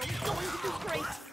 You're going to do great.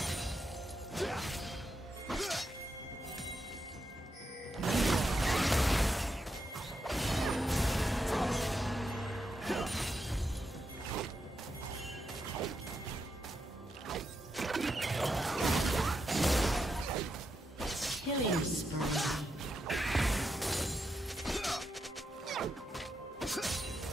Wow.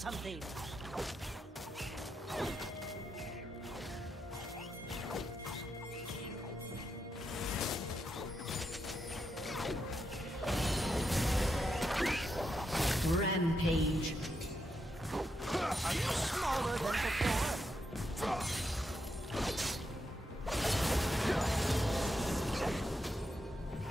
something. Rampage. Are you smaller than before?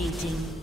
Dominating.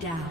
down.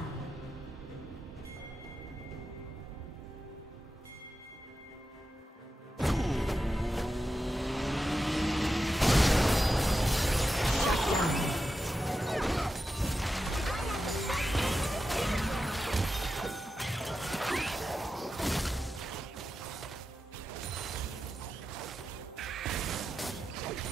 Shut down.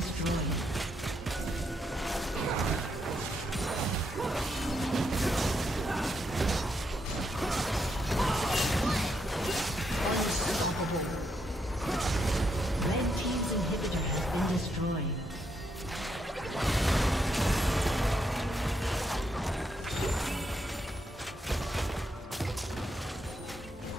Destroyed.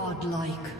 Godlike.